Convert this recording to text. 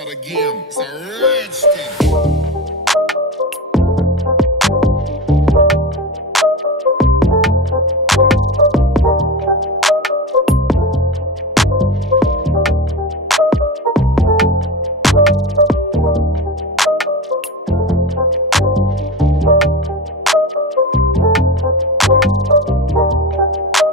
of the game. It's a thing.